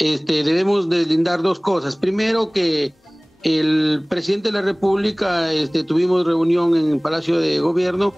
este, debemos deslindar dos cosas. Primero, que el presidente de la República, este, tuvimos reunión en el Palacio de Gobierno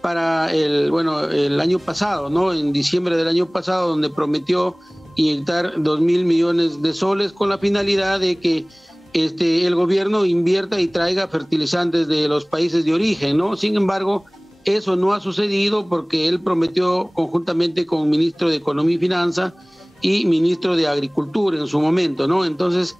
para el, bueno, el año pasado, ¿no? En diciembre del año pasado, donde prometió inyectar dos mil millones de soles con la finalidad de que este, el gobierno invierta y traiga fertilizantes de los países de origen, ¿no? Sin embargo, eso no ha sucedido porque él prometió conjuntamente con el ministro de Economía y Finanza y ministro de Agricultura en su momento, ¿no? Entonces,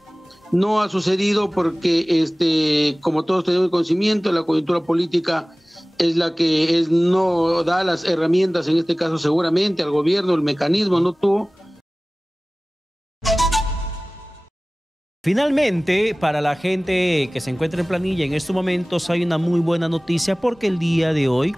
no ha sucedido porque, este, como todos tenemos conocimiento, la coyuntura política es la que es, no da las herramientas, en este caso seguramente al gobierno, el mecanismo no tuvo Finalmente, para la gente que se encuentra en planilla en estos momentos hay una muy buena noticia porque el día de hoy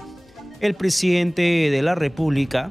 el presidente de la República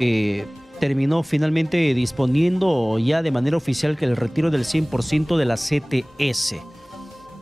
eh, terminó finalmente disponiendo ya de manera oficial que el retiro del 100% de la CTS.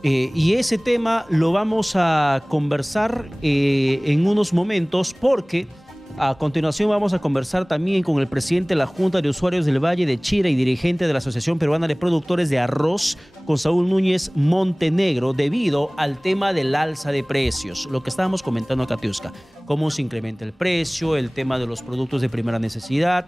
Eh, y ese tema lo vamos a conversar eh, en unos momentos porque... A continuación vamos a conversar también con el presidente de la Junta de Usuarios del Valle de Chira y dirigente de la Asociación Peruana de Productores de Arroz, con Saúl Núñez Montenegro, debido al tema del alza de precios, lo que estábamos comentando a Catiusca, cómo se incrementa el precio, el tema de los productos de primera necesidad,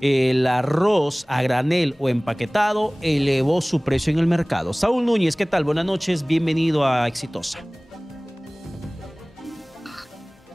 el arroz a granel o empaquetado elevó su precio en el mercado. Saúl Núñez, ¿qué tal? Buenas noches, bienvenido a Exitosa.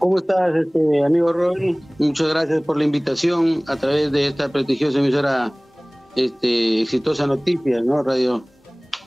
¿Cómo estás, este, amigo Roy? Muchas gracias por la invitación a través de esta prestigiosa emisora este, Exitosa Noticias, ¿no? Radio.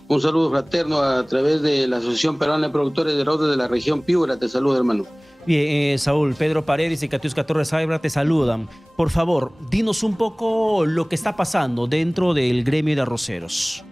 Un saludo fraterno a través de la Asociación Peruana de Productores de Rosas de la región Piura. Te saludo, hermano. Bien, eh, Saúl, Pedro Paredes y Catiusca Torres Saibra te saludan. Por favor, dinos un poco lo que está pasando dentro del gremio de arroceros.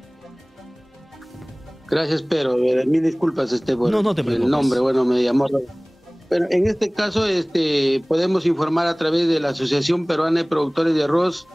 Gracias, Pedro. Mil disculpas este, por no, no te el nombre. Bueno, me llamó en este caso este, podemos informar a través de la Asociación Peruana de Productores de Arroz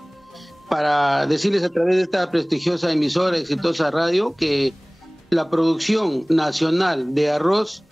para decirles a través de esta prestigiosa emisora, exitosa radio, que la producción nacional de arroz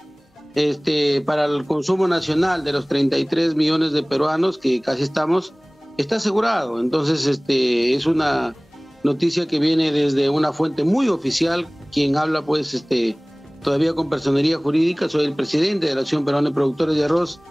este, para el consumo nacional de los 33 millones de peruanos, que casi estamos, está asegurado. Entonces, este, es una noticia que viene desde una fuente muy oficial, quien habla pues este, todavía con personería jurídica, soy el presidente de la Acción Peruana de Productores de Arroz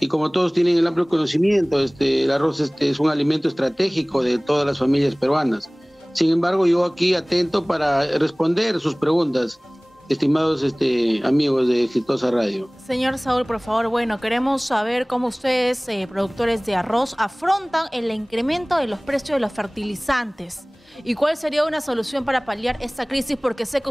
y como todos tienen el amplio conocimiento, este, el arroz este, es un alimento estratégico de todas las familias peruanas. Sin embargo, yo aquí atento para responder sus preguntas estimados este, amigos de Exitosa Radio. Señor Saúl, por favor, bueno, queremos saber cómo ustedes, eh, productores de arroz, afrontan el incremento de los precios de los fertilizantes. ¿Y cuál sería una solución para paliar esta crisis? Porque sé que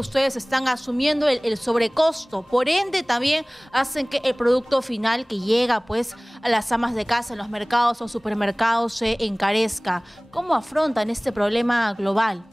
ustedes están asumiendo el, sobrecosto. Por ende, también hacen que el producto final que llega pues a las amas de casa, en los mercados o supermercados, se encarezca. ¿Cómo afrontan este problema global?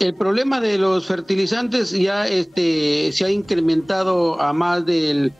El problema de los fertilizantes ya este, se ha incrementado a más del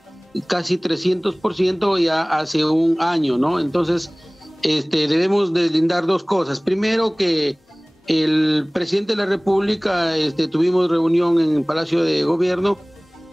casi 300% ya hace un año, ¿no? Entonces, este, debemos deslindar dos cosas. Primero, que el presidente de la República, este, tuvimos reunión en el Palacio de Gobierno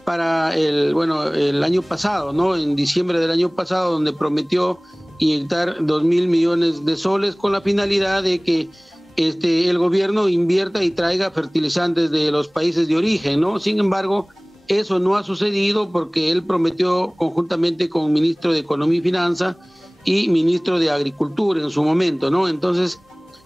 para el, bueno, el año pasado, ¿no? En diciembre del año pasado, donde prometió inyectar dos mil millones de soles con la finalidad de que este, el gobierno invierta y traiga fertilizantes de los países de origen, ¿no? Sin embargo, eso no ha sucedido porque él prometió conjuntamente con el ministro de Economía y Finanza y ministro de Agricultura en su momento, ¿no? Entonces,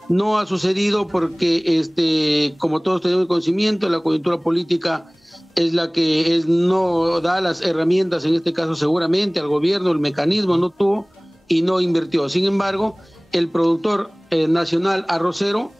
no ha sucedido porque, este, como todos tenemos conocimiento, la coyuntura política es la que es, no da las herramientas, en este caso seguramente al gobierno, el mecanismo no tuvo y no invirtió. Sin embargo, el productor eh, nacional arrocero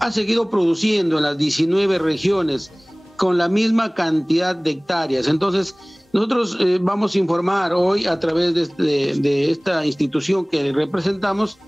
ha seguido produciendo en las 19 regiones con la misma cantidad de hectáreas. Entonces, nosotros eh, vamos a informar hoy a través de, esta institución que representamos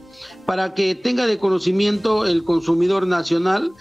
para que tenga de conocimiento el consumidor nacional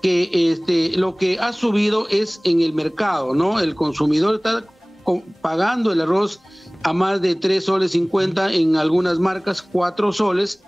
que este, lo que ha subido es en el mercado, ¿no? El consumidor está pagando el arroz a más de 3 soles 50 en algunas marcas, 4 soles,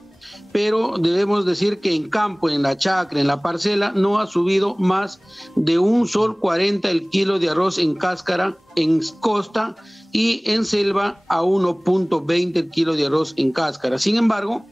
pero debemos decir que en campo, en la chacra, en la parcela, no ha subido más de un sol 40 el kilo de arroz en cáscara en costa y en selva a 1.20 el kilo de arroz en cáscara. Sin embargo,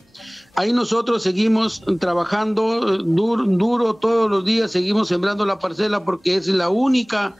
Ahí nosotros seguimos trabajando duro, duro todos los días, seguimos sembrando la parcela porque es la única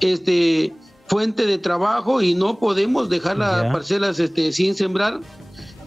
este, fuente de trabajo y no podemos dejar las parcelas este, sin sembrar.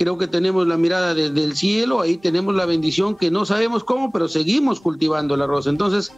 Creo que tenemos la mirada desde el cielo, ahí tenemos la bendición que no sabemos cómo, pero seguimos cultivando el arroz. Entonces,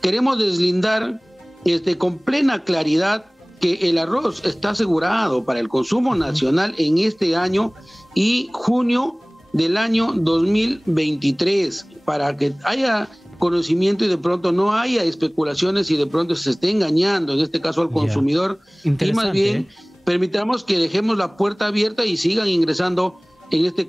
queremos deslindar este, con plena claridad que el arroz está asegurado para el consumo nacional en este año y junio del año 2023, para que haya conocimiento y de pronto no haya especulaciones y de pronto se esté engañando, en este caso al consumidor, y más bien ¿eh? Permitamos que dejemos la puerta abierta y sigan ingresando en este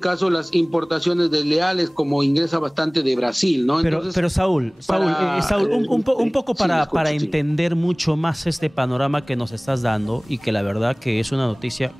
caso las importaciones desleales como ingresa bastante de Brasil, ¿no? Pero, pero Saúl, Saúl, eh, un, poco para, para entender mucho más este panorama que nos estás dando y que la verdad que es una noticia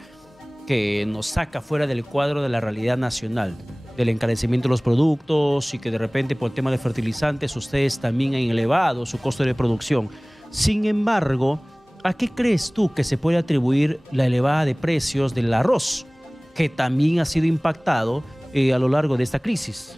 que nos saca fuera del cuadro de la realidad nacional, del encarecimiento de los productos y que de repente por el tema de fertilizantes ustedes también han elevado su costo de producción. Sin embargo, ¿a qué crees tú que se puede atribuir la elevada de precios del arroz, que también ha sido impactado eh, a lo largo de esta crisis?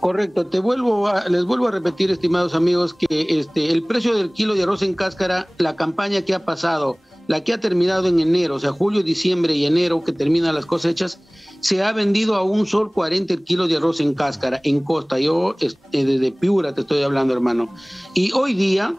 Correcto, te vuelvo les vuelvo a repetir, estimados amigos, que este, el precio del kilo de arroz en cáscara, la campaña que ha pasado, la que ha terminado en enero, o sea, julio, diciembre y enero, que terminan las cosechas, se ha vendido a un sol 40 el kilo de arroz en cáscara, en costa. Yo este, desde Piura te estoy hablando, hermano. Y hoy día,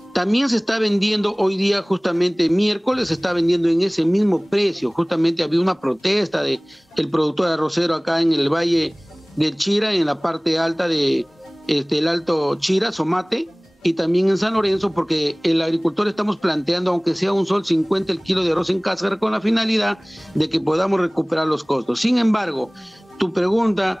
también se está vendiendo, hoy día justamente miércoles, se está vendiendo en ese mismo precio. Justamente había una protesta de el productor arrocero acá en el Valle de Chira, en la parte alta de este, el Alto Chira, Somate, y también en San Lorenzo, porque el agricultor estamos planteando, aunque sea un sol 50 el kilo de arroz en cáscara, con la finalidad de que podamos recuperar los costos. Sin embargo, tu pregunta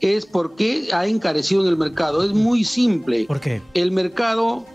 es por qué ha encarecido en el mercado. Es muy simple. ¿Por qué? El mercado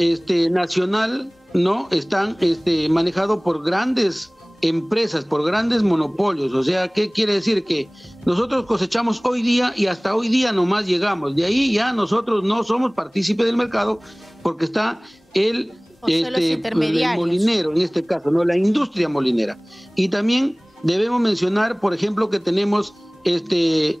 este, nacional no están este, manejado por grandes empresas, por grandes monopolios. O sea, ¿qué quiere decir? Que nosotros cosechamos hoy día y hasta hoy día nomás llegamos. De ahí ya nosotros no somos partícipes del mercado porque está el, este, el molinero, en este caso, no la industria molinera. Y también debemos mencionar, por ejemplo, que tenemos este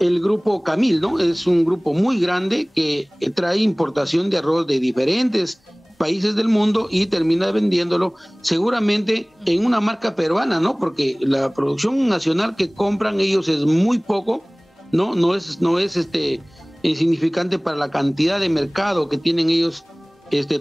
el grupo Camil, ¿no? Es un grupo muy grande que trae importación de arroz de diferentes países del mundo y termina vendiéndolo seguramente en una marca peruana, ¿no? Porque la producción nacional que compran ellos es muy poco, ¿no? No es, no es este insignificante para la cantidad de mercado que tienen ellos este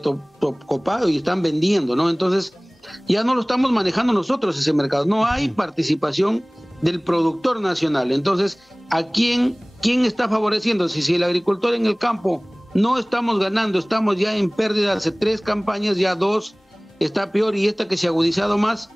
copado y están vendiendo, ¿no? Entonces, ya no lo estamos manejando nosotros ese mercado, no hay participación del productor nacional. Entonces, ¿a quién, quién está favoreciendo? Si, si el agricultor en el campo no estamos ganando, estamos ya en pérdida hace tres campañas, ya dos está peor y esta que se ha agudizado más.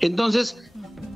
Entonces,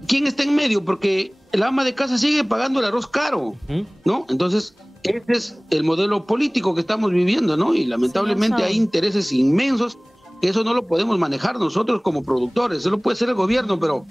¿quién está en medio? Porque el ama de casa sigue pagando el arroz caro, ¿no? Entonces, ese es el modelo político que estamos viviendo, ¿no? Y lamentablemente hay intereses inmensos que eso no lo podemos manejar nosotros como productores, eso lo puede ser el gobierno, pero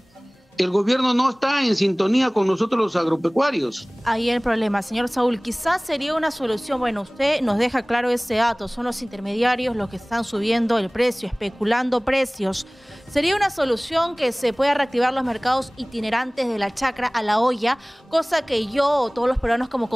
el gobierno no está en sintonía con nosotros los agropecuarios. Ahí el problema, señor Saúl. Quizás sería una solución, bueno, usted nos deja claro ese dato, son los intermediarios los que están subiendo el precio, especulando precios. Sería una solución que se pueda reactivar los mercados itinerantes de la chacra a la olla, cosa que yo o todos los peruanos como,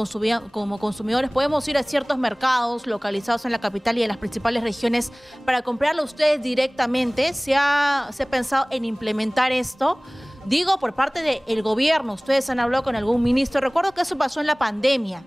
como consumidores podemos ir a ciertos mercados localizados en la capital y en las principales regiones para comprarlo ustedes directamente. ¿Se ha, se ha pensado en implementar esto? Digo por parte del gobierno, ustedes han hablado con algún ministro, recuerdo que eso pasó en la pandemia.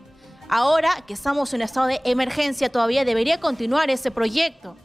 Ahora que estamos en estado de emergencia, todavía debería continuar ese proyecto.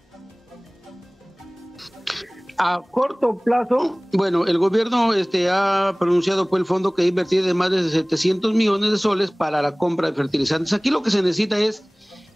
A corto plazo, bueno, el gobierno este, ha pronunciado por el fondo que invertir de más de 700 millones de soles para la compra de fertilizantes. Aquí lo que se necesita es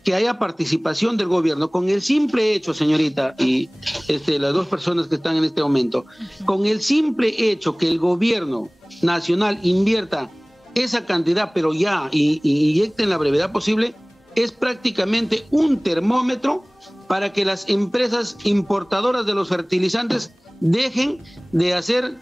que haya participación del gobierno con el simple hecho, señorita, y este, las dos personas que están en este momento, con el simple hecho que el gobierno nacional invierta esa cantidad, pero ya, y, y inyecte en la brevedad posible, es prácticamente un termómetro para que las empresas importadoras de los fertilizantes dejen de hacer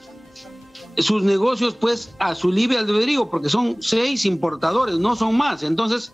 sus negocios pues a su libre albedrío, porque son seis importadores, no son más. Entonces,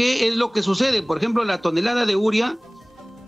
¿Qué es lo que sucede? Por ejemplo, la tonelada de uria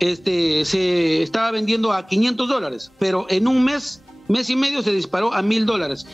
este, se estaba vendiendo a 500 dólares, pero en un mes, mes y medio se disparó a 1000 dólares.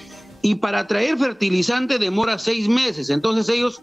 y para traer fertilizante demora seis meses. Entonces ellos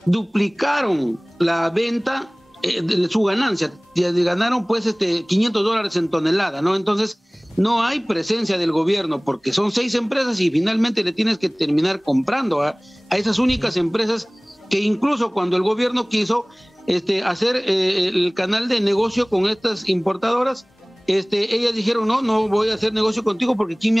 duplicaron la venta eh, de su ganancia, ganaron pues este 500 dólares en tonelada, ¿no? Entonces no hay presencia del gobierno porque son seis empresas y finalmente le tienes que terminar comprando a, esas únicas empresas que incluso cuando el gobierno quiso este, hacer eh, el canal de negocio con estas importadoras, este, ellas dijeron, no, no voy a hacer negocio contigo porque aquí me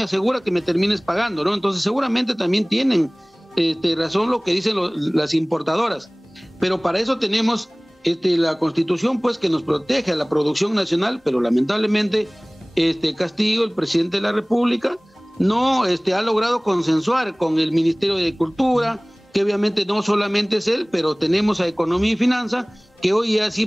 asegura que me termines pagando, ¿no? Entonces seguramente también tienen este, razón lo que dicen las importadoras, pero para eso tenemos este, la constitución pues que nos protege a la producción nacional, pero lamentablemente este Castillo, el presidente de la República, no este, ha logrado consensuar con el Ministerio de Cultura, que obviamente no solamente es él, pero tenemos a Economía y Finanza, que hoy ya sí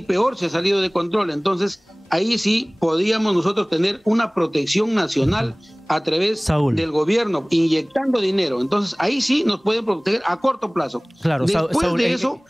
peor se ha salido de control. Entonces, ahí sí podíamos nosotros tener una protección nacional a través del gobierno, inyectando dinero. Entonces, ahí sí nos pueden proteger a corto plazo. Claro, Después de eh, eso,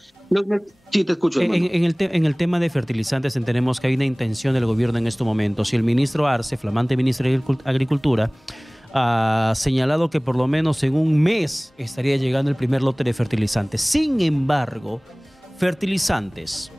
sí, te escucho. En, el en, el tema de fertilizantes entendemos que hay una intención del gobierno en estos momentos. Si el ministro Arce, flamante ministro de Agricultura, ha señalado que por lo menos en un mes estaría llegando el primer lote de fertilizantes. Sin embargo, fertilizantes,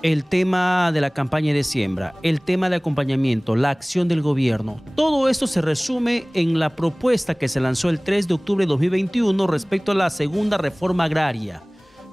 el tema de la campaña de siembra, el tema de acompañamiento, la acción del gobierno, todo esto se resume en la propuesta que se lanzó el 3 de octubre de 2021 respecto a la segunda reforma agraria.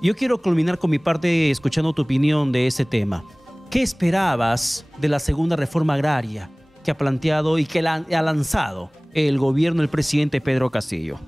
Yo quiero culminar con mi parte escuchando tu opinión de ese tema. ¿Qué esperabas de la segunda reforma agraria que ha planteado y que ha lanzado el gobierno del presidente Pedro Castillo?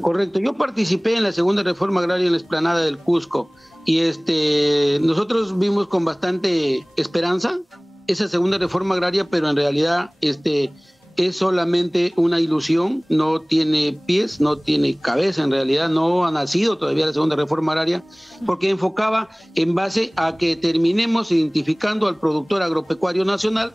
Correcto, yo participé en la segunda reforma agraria en la explanada del Cusco y este nosotros vimos con bastante esperanza esa segunda reforma agraria, pero en realidad este es solamente una ilusión, no tiene pies, no tiene cabeza, en realidad no ha nacido todavía la segunda reforma agraria, porque enfocaba en base a que terminemos identificando al productor agropecuario nacional,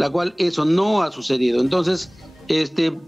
la cual eso no ha sucedido. Entonces, este,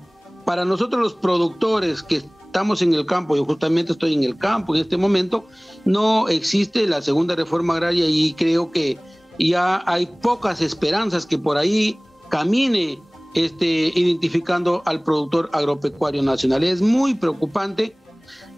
para nosotros los productores que estamos en el campo, yo justamente estoy en el campo en este momento, no existe la segunda reforma agraria y creo que ya hay pocas esperanzas que por ahí camine este, identificando al productor agropecuario nacional. Es muy preocupante.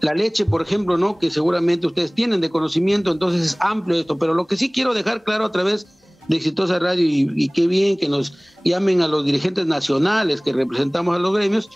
La leche, por ejemplo, ¿no? que seguramente ustedes tienen de conocimiento, entonces es amplio esto, pero lo que sí quiero dejar claro a través de Exitosa Radio y, y qué bien que nos llamen a los dirigentes nacionales que representamos a los gremios,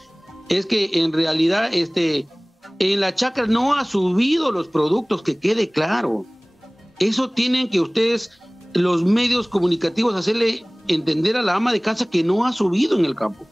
es que en realidad este, en la chacra no ha subido los productos, que quede claro. Eso tienen que ustedes, los medios comunicativos, hacerle entender a la ama de casa que no ha subido en el campo.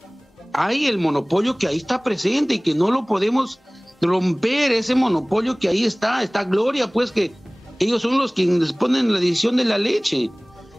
Hay el monopolio que ahí está presente y que no lo podemos romper, ese monopolio que ahí está. Está Gloria, pues que ellos son los que ponen la decisión de la leche.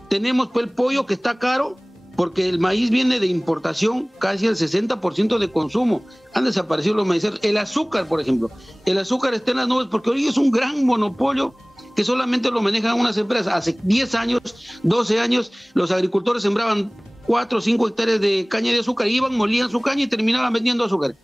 Tenemos pues el pollo que está caro, porque el maíz viene de importación, casi el 60% de consumo. Han desaparecido los maíces. El azúcar, por ejemplo. El azúcar está en las nubes porque hoy es un gran monopolio que solamente lo manejan unas empresas. Hace 10 años, 12 años, los agricultores sembraban 4 o 5 hectáreas de caña de azúcar, iban, molían su caña y terminaban vendiendo azúcar.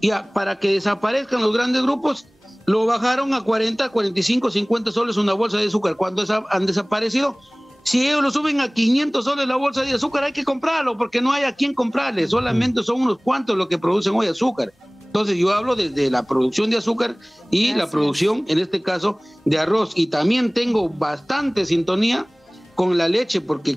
Y para que desaparezcan los grandes grupos, lo bajaron a 40, 45, 50 soles una bolsa de azúcar. Cuando han desaparecido, si ellos lo suben a 500 soles la bolsa de azúcar, hay que comprarlo porque no hay a quién comprarle. Solamente son unos cuantos los que producen hoy azúcar. Entonces yo hablo desde la producción de azúcar y la producción, en este caso, de arroz. Y también tengo bastante sintonía con la leche porque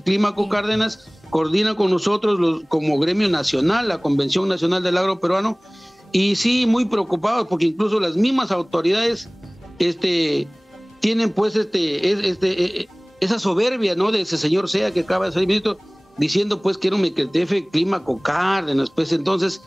Clímaco Cárdenas coordina con nosotros los, como gremio nacional, la Convención Nacional del Agro Peruano. Y sí, muy preocupados porque incluso las mismas autoridades este, tienen pues este, este, eh, esa soberbia, ¿no? De ese señor Sea que acaba de salir ministro diciendo pues que era un mequetefe clima Cárdenas, pues entonces,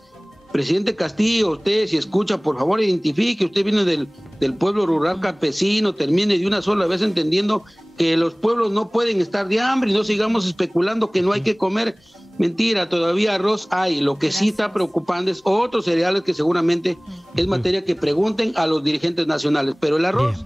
presidente Castillo, usted si escucha, por favor identifique, usted viene del, del pueblo rural campesino, termine de una sola vez entendiendo que los pueblos no pueden estar de hambre y no sigamos especulando que no hay que comer. Mentira, todavía arroz hay. Lo que sí está preocupando es otros cereales que seguramente es materia que pregunten a los dirigentes nacionales. Pero el arroz,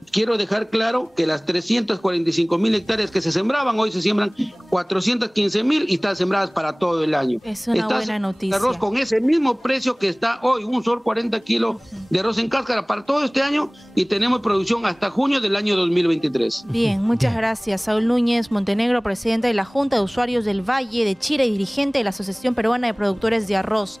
quiero dejar claro que las 345 mil hectáreas que se sembraban, hoy se siembran 415 mil y están sembradas para todo el año. Es una buena noticia. Arroz con ese mismo precio que está hoy, un sol 40 kilos de arroz en cáscara para todo este año y tenemos producción hasta junio del año 2023. Bien, muchas gracias. Saúl Núñez Montenegro, presidente de la Junta de Usuarios del Valle de Chile y dirigente de la Asociación Peruana de Productores de Arroz.